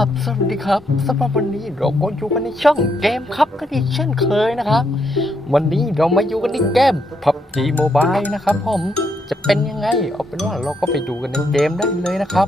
าบสวัสดีครับสำหรับวันนี้เราก็อยู่กันในช่องเกมครับกันอีเช่นเคยนะครับ วันนี้เรามาอยู่กันในเกม PUBG Mobile นะครับผมจะเป็นยังไง เอาเป็นว่าเราก็ไปดูกันในเกมได้เลยนะครับ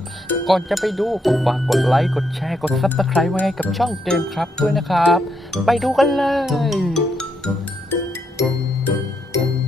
ก่อนจะไปดูก็ฝากกดไลค์กดแชร์กด Subscribe ไว้ให้กับช่องเกมครับด้วยนะครับ ไปดูกันเลย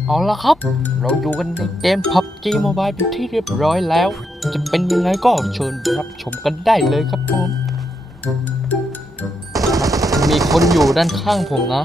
เอาละครับ เราอยู่กันในเกม PUBG Mobile เป็นที่เรียบร้อยแล้ว จะเป็นยังไงก็เชิญรับชมกันได้เลยครับผม มีคนอยู่ด้านข้างผมนะ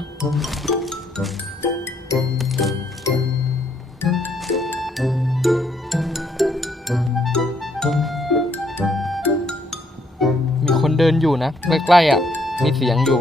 มีคนเดินอยู่นะ ใกล้ๆอะ มีเสียงอยู่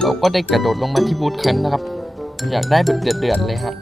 เราก็ได้กระโดดลงมาที่บูธแคมป์นะครับ อยากได้แบบเดือดๆเลยฮะ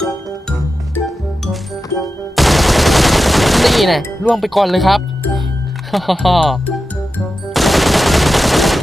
นี่ไงล่วงไปก่อนเลยครับ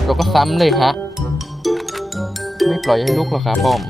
เราก็ซ้ำเลยฮะ ไม่ปล่อยให้ลูกหรอกครับผม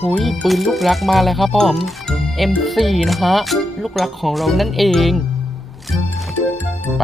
หุยปืนลูกรักมาแล้วครับผม M4 นะฮะ ลูกรักของเรานั่นเองไป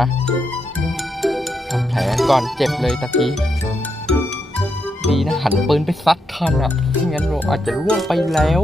ทำแผลก่อนเจ็บเลยตะกี้ดีนะหันปืนไปซัดทันอะไม่งั้นเราอาจจะร่วงไปแล้ว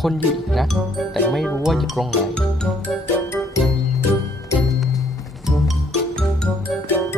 คนอยู่อีกนะ แต่ไม่รู้ว่าอยู่ตรงไหน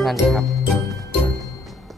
นั่นไงครับ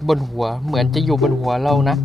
บนหัวเหมือนจะอยู่บนหัวเรานะ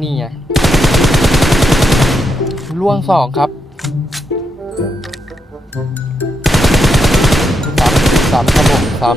นี่ไงล่วงสองครับซ้ำซ้ำครับผมซ้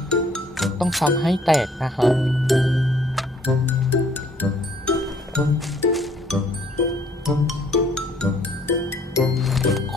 ำต้องซ้ำให้แตกนะฮะข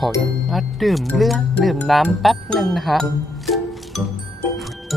ออนุญาตดื่มเลือดดื่มน้ำแป๊บหนึ่งนะฮะ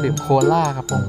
ดื่มโคลาครับผม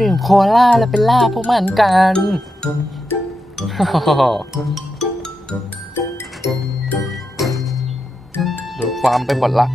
ดื่มโคลาแล้วเป็นล่าพวกมันกันโดนฟาร์มไปหมดละ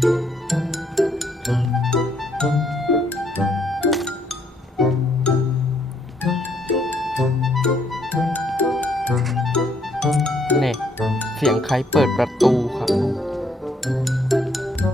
ครเปิดประตูครับ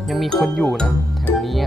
ยังมีคนอยู่นะ แถวนี้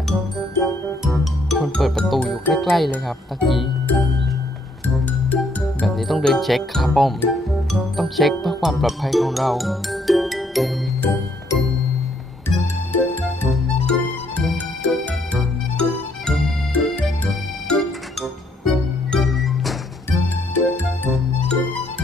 คนเปิดประตูอยู่ใกล้ๆเลยครับตะกี้ แบบนี้ต้องเดินเช็คครับผมต้องเช็คเพื่อความปลอดภัยของเรา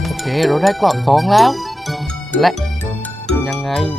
โอเคเราได้กรอบสองแล้ว และ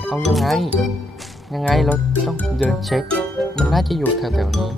เอายังไง ยังไงเราต้องเดินเช็ค มันน่าจะอยู่แถวๆนี้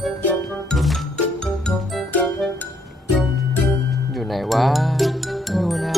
อยู่ไหนวะ อยู่ไหน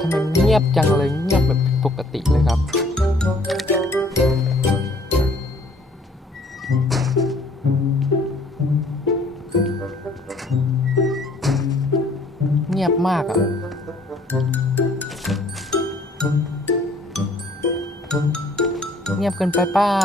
ทำไมเงียบจังเลยเงียบแบบปกติเลยครับเงียบมากอะ เงียบเกินไปเปล่า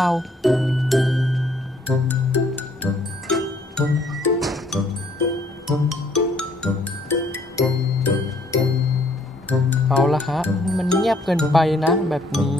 เอาละฮะ มันเงียบเกินไปนะ แบบนี้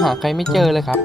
หาใครไม่เจอเลยครับ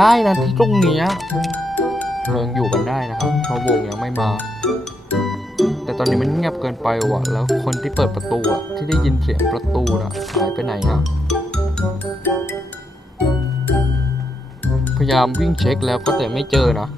ได้นะที่ตรงเนี้ยเรายังอยู่กันได้นะครับเพราะวงยังไม่มา แต่ตอนนี้มันเงียบเกินไปว่ะ แล้วคนที่เปิดประตูอะที่ได้ยินเสียงประตูน่ะหายไปไหนอะพยายามวิ่งเช็คแล้วก็แต่ไม่เจอนะ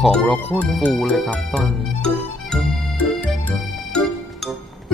ของเราโคตรฟูเลยครับตอนนี้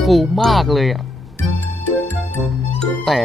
ฟูมากเลยอะ แต่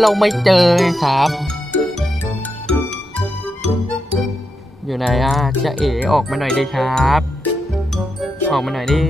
เราไม่เจอครับ อยู่ไหนอะจะเอ๋ออกมาหน่อยได้ครับ ออกมาหน่อยดิ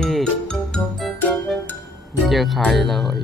ไม่เจอใครเลย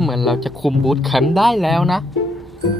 เหมือนเราจะคุมบูธแคมได้แล้วนะ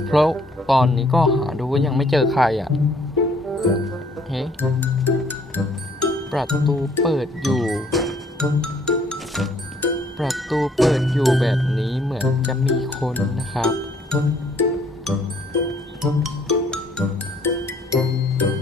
เพราะ ตอนนี้ก็หาดูว่ายังไม่เจอใครอะ เฮ้ประตูเปิดอยู่ ประตูเปิดอยู่แบบนี้เหมือนจะมีคนนะครับ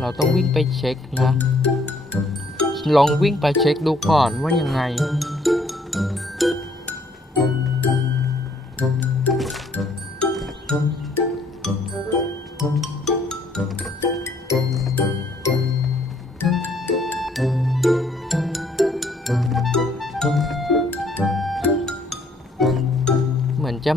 เราต้องวิ่งไปเช็คนะ ลองวิ่งไปเช็คดูก่อนว่ายังไง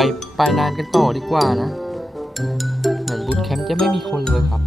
ไปปลายนานกันต่อดีกว่านะ เหมือนบูธแคมป์จะไม่มีคนเลยครับ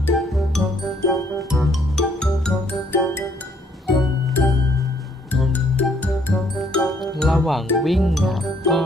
ระหว่างวิ่งนะก็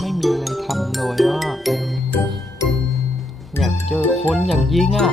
ไม่มีอะไรทำเลยว่าอยากเจอคนอย่างยิ่งอะ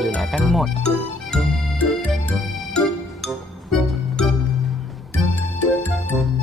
อยู่ไหนกันหมด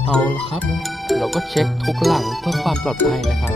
เอาละครับ เราก็เช็คทุกหลังเพื่อความปลอดภัยนะครับ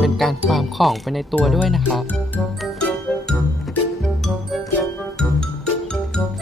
เป็นการฟาร์มของไปในตัวด้วยนะครับ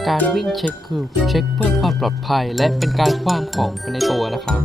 การวิ่งเช็คคือเช็คเพื่อความปลอดภัย และเป็นการฟาร์มของไปในตัวนะครับ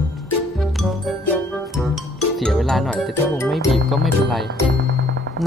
เสียเวลาหน่อยแต่ถ้าวงไม่บีบก็ไม่เป็นไร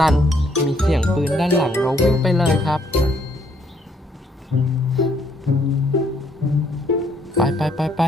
นั่นมีเสียงปืนด้านหลังเราวิ่งไปเลยครับไปไปไปไป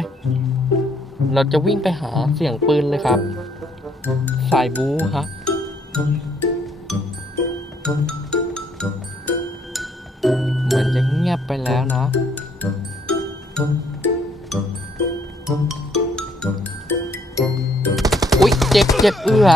เราจะวิ่งไปหาเสียงปืนเลยครับ สายบูฮะเหมือนจะเงียบไปแล้วนะ อุ๊ย เจ็บเจ็บเอื้อ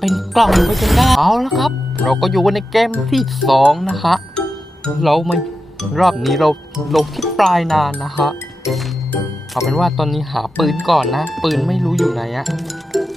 เป็นกล่องไปจนได้ เอาแล้วครับ เราก็อยู่ในเกมที่สองนะฮะเรามา รอบนี้เราลงที่ปลายนานนะฮะเอาเป็นว่าตอนนี้หาปืนก่อนนะ ปืนไม่รู้อยู่ไหนอะ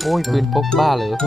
โอ้ยปืนพกบ้าเหรอ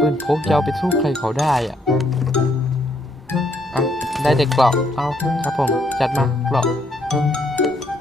ปืนพกจะเอาไปสู้ใครเขาได้อะอะได้เด็กเกราะเอาครับผมจัดมาเกราะ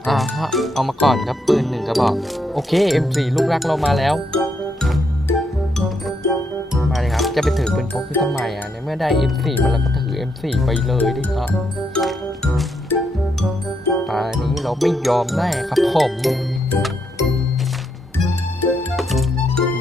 อ่าฮะเอามาก่อนครับปืนหนึ่งกระบอกโอเค M4 ลูกรักเรามาแล้ว มาเลยครับจะไปถือปืนพกที่ทำไมอะในเมื่อได้ M4 มาแล้วก็ถือ M4 ไปเลยดิฮะตานี้เราไม่ยอมแน่ครับผม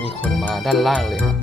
มีคนมาด้านล่างเลยครับ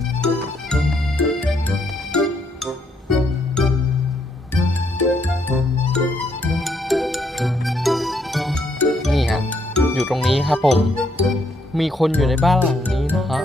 นี่ฮะอยู่ตรงนี้ครับผม มีคนอยู่ในบ้านหลังนี้นะฮะ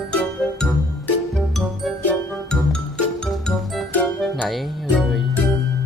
ไหนเอ่ย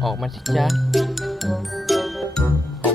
ออกมาสิจ๊ะ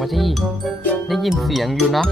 ออกมาที่ได้ยินเสียงอยู่นะ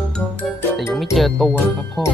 แต่ยังไม่เจอตัวครับพ่อ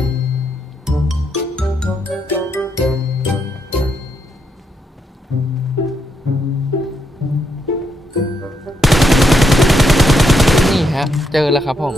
นี่ฮะ เจอแล้วครับผม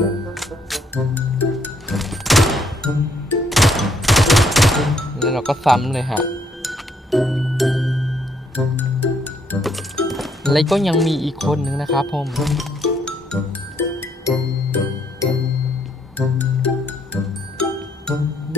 แล้วเราก็ซ้ำเลยฮะ และก็ยังมีอีกคนนึงนะครับผม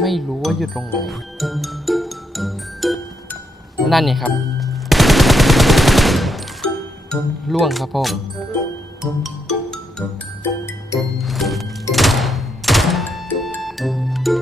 ไม่รู้ว่าอยู่ตรงไหน นั่นเนี่ยครับ ล่วงครับผม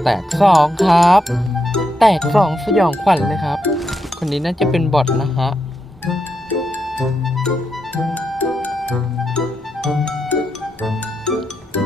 แตกสองครับ แตกสองสยองขวัญเลยครับ คนนี้น่าจะเป็นบอทนะฮะ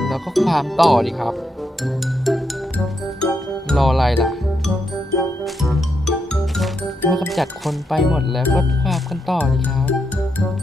แล้วก็ความต่อดีครับ รออะไรล่ะ เมื่อกำจัดคนไปหมดแล้วก็ความกันต่อดีครับ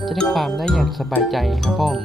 จะได้ความได้อย่างสบายใจครับผม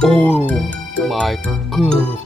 โอ้ my god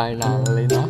ตอนนี้เราอยู่ตรงกลางปลายนาเลยนะ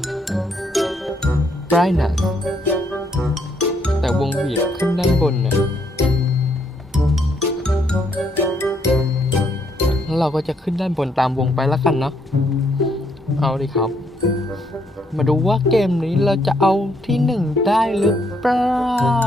brightness แต่วงบีบขึ้นด้านบนน่ะแล้วเราก็จะขึ้นด้านบนตามวงไปแล้วกันเนาะเอาดิครับ มาดูว่าเกมนี้เราจะเอาที่หนึ่งได้หรือเปล่า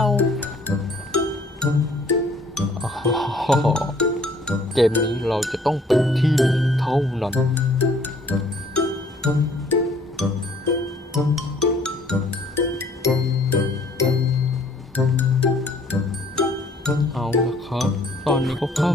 เกมนี้เราจะต้องเป็นที่หนึ่งเท่านั้น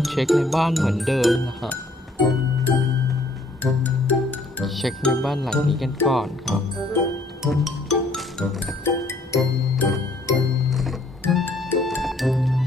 เช็คในบ้านเหมือนเดิมนะฮะเช็คในบ้านหลังนี้กันก่อนครับ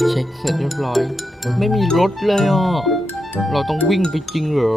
เช็คเสร็จเรียบร้อย ไม่มีรถเลยอะ เราต้องวิ่งไปจริงเหรอ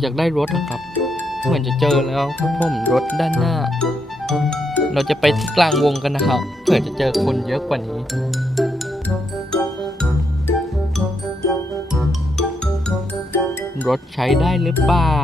อยากได้รถอะครับ เหมือนจะเจอแล้วครับผมรถด้านหน้า เราจะไปที่กลางวงกันนะครับเพื่อจะเจอคนเยอะกว่านี้ รถใช้ได้หรือเปล่า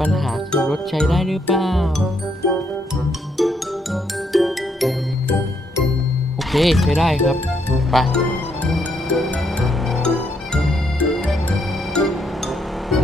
ปัญหาคือรถใช้ได้หรือเปล่า โอเคใช้ได้ครับ ไป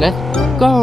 let's go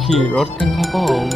ขี่รถกันครับผม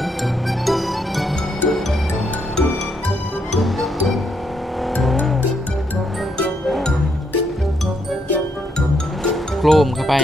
รมเข้าไป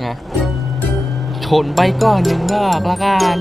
ไงชนไปก่อนหนึ่งดอกละกัน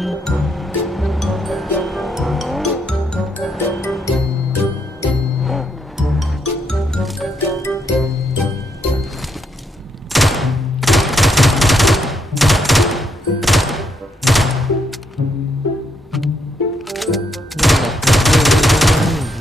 นี่แหละ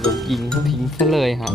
โดนยิงทิ้งซะเลยครับ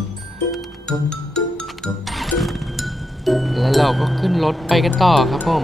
แล้วเราก็ขึ้นรถไปกันต่อครับผม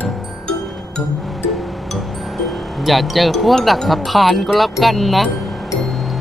อย่าเจอพวกดักสะพานก็แล้วกันนะ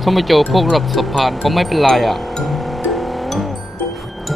ถ้าไม่เจอพวกดักสะพานก็ไม่เป็นไรอะ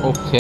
โอเค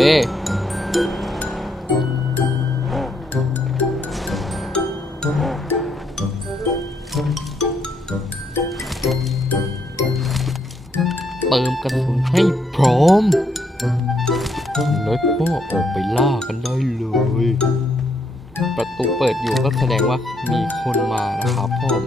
นะครับผม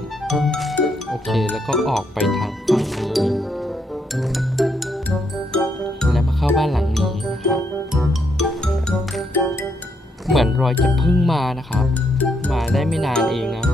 โอเคแล้วก็ออกไปทางฝั่งนี้แล้วมาเข้าบ้านหลังนี้นะครับเหมือนรอยจะพิ่งมานะครับ มาได้ไม่นานเองนะ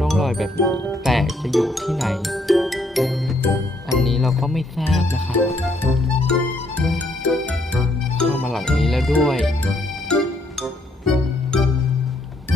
ร่องรอยแบบนี้แต่จะอยู่ที่ไหน อันนี้เราก็ไม่ทราบนะครับเข้ามาหลังนี้แล้วด้วย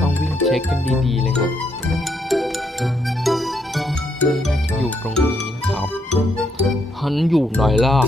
ต้องวิ่งเช็คกันดีๆเลยครับ ตรงนี้นะครับฮันอยู่ไหนล่ะ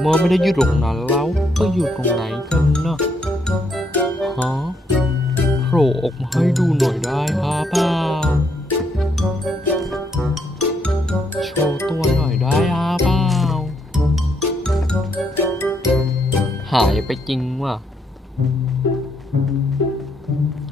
เมื่อไม่ได้อยู่ตรงนั้นแล้วไปอยู่ตรงไหนกันนะฮะโผล่ออกมาให้ดูหน่อยได้ฮะเปล่าโชว์ตัวหน่อยได้ฮะเปล่าหายไปจริงว่ะ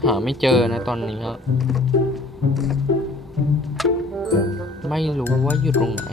หาไม่เจอนะตอนนี้ครับ ไม่รู้ว่าอยู่ตรงไหน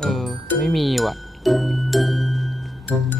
เออ ไม่มีว่ะ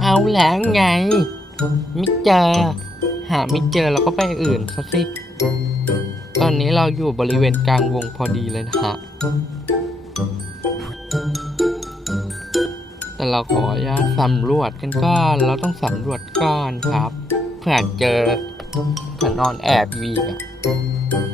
เอาแล้วไง ไม่เจอ หาไม่เจอเราก็ไปอื่นซะสิ ตอนนี้เราอยู่บริเวณกลางวงพอดีเลยนะฮะ แต่เราขออนุญาตสำรวจกันก่อน เราต้องสำรวจก่อนครับ เพื่อเจอเพื่อนอนแอบอยู่อีกอะโ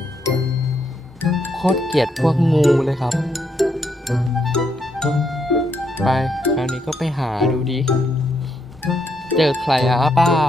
คตรเกลียดพวกงูเลยครับ ไป คราวนี้ก็ไปหาดูดิ เจอใครหาเปล่า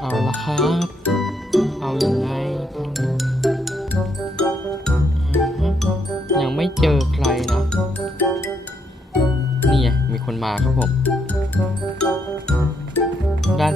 เอาละครับ เอาอยังไง ยังไม่เจอใครนะ นี่ไง มีคนมาครับผม ด้าน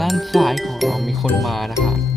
ด้านซ้ายของเรามีคนมานะครับ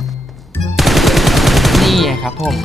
นี่ไงครับผม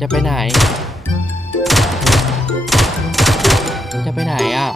จะไปไหน จะไปไหนอะ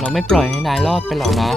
เราไม่ปล่อยให้นายรอดไปหรอกนะ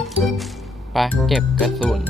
ไปเก็บกระสุน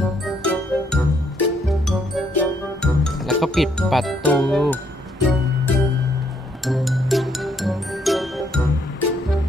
แล้วก็ปิดประตู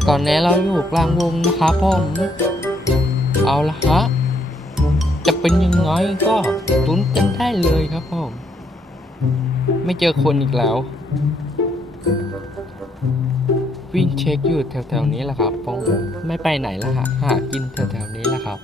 ตอนนี้เราอยู่กลางวงนะครับผม เอาละฮะ เป็นยังไงก็ลุ้นกันได้เลยครับผม ไม่เจอคนอีกแล้ว วิ่งเช็คอยู่แถวๆนี้แหละครับผมไม่ไปไหนละฮะหากินแถวๆนี้แหละครับ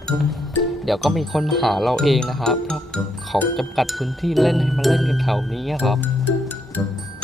เดี๋ยวก็มีคนมาหาเราเองนะครับเพราะเขาจำกัดพื้นที่เล่นให้มาเล่นกันแถวนี้ครับ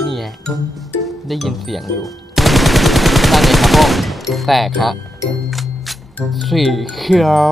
นี่ไงได้ยินเสียงอยู่นั่นเองครับผมแตกฮะสีเขียว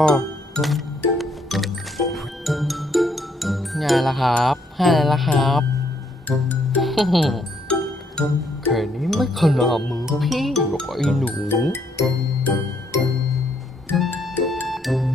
ไงล่ะครับให้แล้วครับแค่นี้ไม่ขนาดมือพี่หรอกไอ้หนู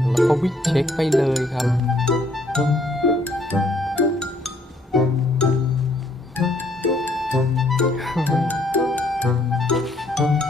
แล้วก็วิ่งเช็คไปเลยครับ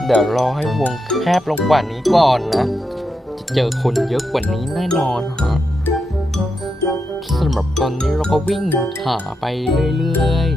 เดี๋ยวรอให้วงแคบลงกว่านี้ก่อนนะ จะเจอคนเยอะกว่านี้แน่นอนครับ สำหรับตอนนี้เราก็วิ่งหาไปเรื่อย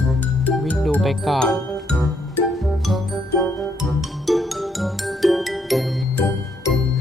ๆ วิ่งดูไปก่อน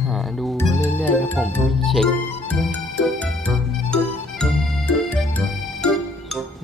หาดูเรื่อยๆครับผมวิ่งเช็ค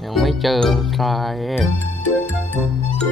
ยังไม่เจอใคร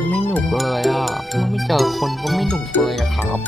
ไม่หนุกเลยอะไม่เจอคนก็ไม่หนุกเลยอะครับ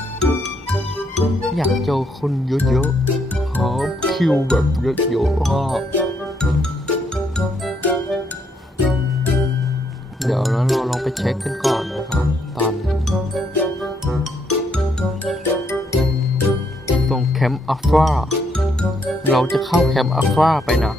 อยากเจอคนเยอะๆ คิวแบบเยอะๆอะเดี๋ยวแล้วเราลองไปเช็คกันก่อนนะครับ ตอนตรงแคมป์อัลฟาเราจะเข้าแคมป์อัลฟาไปนะ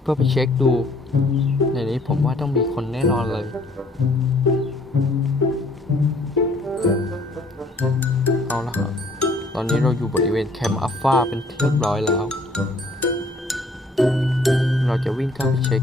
เพื่อไปเช็คดู ในนี้ผมว่าต้องมีคนแน่นอนเลย อนนี้เราอยู่บริเวณแคมป์อัลฟาเป็นที่เรียบร้อยแล้ว เราจะวิ่งเข้าไปเช็ค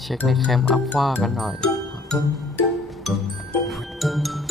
เช็คในแคมป์อัลฟากันหน่อย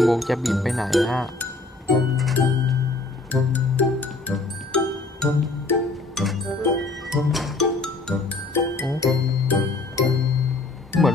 วงจะบีบไปไหนฮะ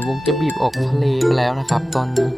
วงจะบีบออกทะเลไปแล้วนะครับ ตอนนี้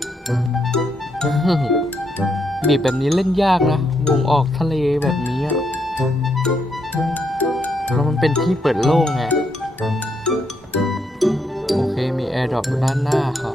บีบแบบนี้เล่นยากนะ วงออกทะเลแบบนี้อะเพราะมันเป็นที่เปิดโล่งไงโอเคมีแอร์ดรอปด้านหน้าครับ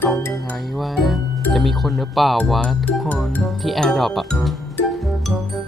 เอายังไงวะจะมีคนหรือเปล่าวะทุกคนที่แอร์ดรอปอะ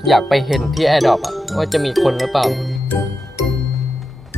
อยากไปเห็นที่แอร์ดรอปอะว่าจะมีคนหรือเปล่า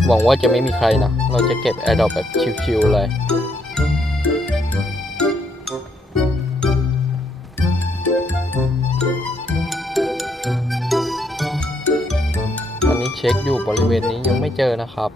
หวังว่าจะไม่มีใครนะ เราจะเก็บแอร์ดอปแบบชิวๆเลยตอนนี้เช็คอยู่บริเวณนี้ยังไม่เจอนะครับ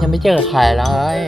ยังไม่เจอใครเลย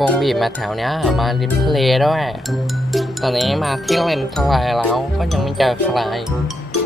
วงบีบมาแถวเนี้ย มาริมทะเลด้วย ตอนนี้มาที่ริมทะเลแล้วก็ยังไม่เจอใคร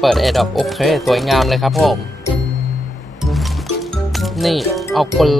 เปิดแอร์ดอปโอเค สวยงามเลยครับผม นี่เอาคน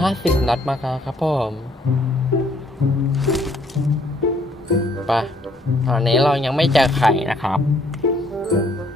ห้าสิบนัดมาครับผมไปตอนนี้เรายังไม่เจอไข่นะครับ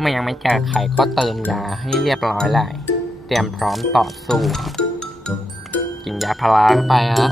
ไม่ยังไม่เจอไข่ก็เติมยาให้เรียบร้อยเลยเตรียมพร้อมต่อสู้กินยาพาราเข้าไปฮะ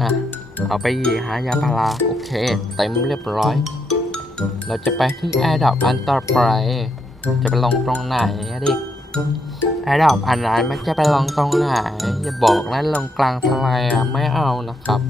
อะเอาไปยีหายาพาราโอเคเต็มเรียบร้อย เราจะไปที่แอร์ดอกอันต่อไปจะไปลงตรงไหนดิ แอร์ดอกอันนั้นมันจะไปลงตรงไหนอย่าบอกนะลงกลางทะเลอะไม่เอานะครับ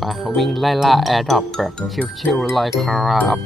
ไปวิ่งไล่ล่าแอร์ดอกแบบชิวๆเลยครับ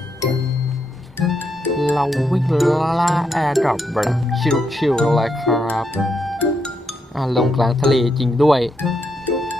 เราวิ่งล่าแอร์ดรอปแบบชิวๆเลยครับอ่าลงกลางทะเลจริงด้วย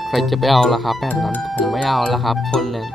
ใครจะไปเอาล่ะครับแบบนั้นผมไม่เอาละครับ คนหนึ่ง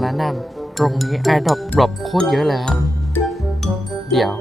และนั่น รงนี้แอร์ดรอปดรอปโคตรเยอะเลยฮะเดี๋ยว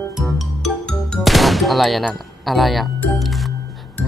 อะอะไรอะนั่นอะไรอะ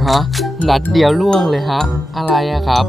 ฮะนัดเดียวล่วงเลยฮะ อะไรอะครับ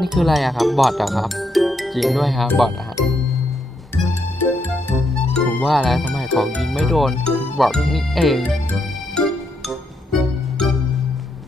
นี่คืออะไรอะครับ บอทเหรอครับ จริงด้วยฮะ บอทอะฮะผมว่าแล้วทำไมเขายิงไม่โดน บอกนี่เอง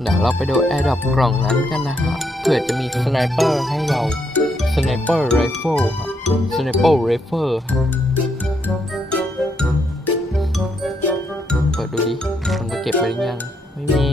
เดี๋ยวเราไปดูแอร์ดรอปกล่องนั้นกันนะครับเผื่อจะมีสไนเปอร์ให้เราสไนเปอร์ไรเฟิลครับ สไนเปอร์ไรเฟิลครับเปิดดูดิ มันมาเก็บไปหรือยัง ไม่มี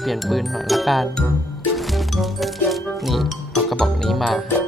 เปลี่ยนปืนหน่อยละกัน นี่ เอากระบอกนี้มาครับ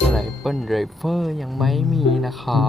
สไนเปอร์ไรเฟิลยังไม่มีนะคะ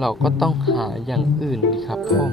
เราก็ต้องหาอย่างอื่นดีครับผม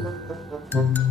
ต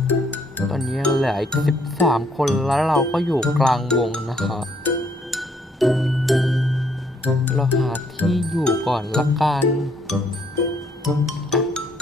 อนนี้ยังเหลืออีก 13 คนแล้วเราก็อยู่กลางวงนะคะเราหาที่อยู่ก่อนละกัน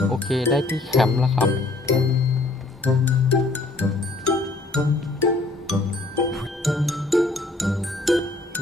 โอเคได้ที่แคมป์แล้วครับ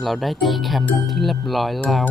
เราได้ที่แคมป์ที่เรียบร้อยแล้ว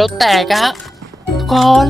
รถแตกอะทุกคน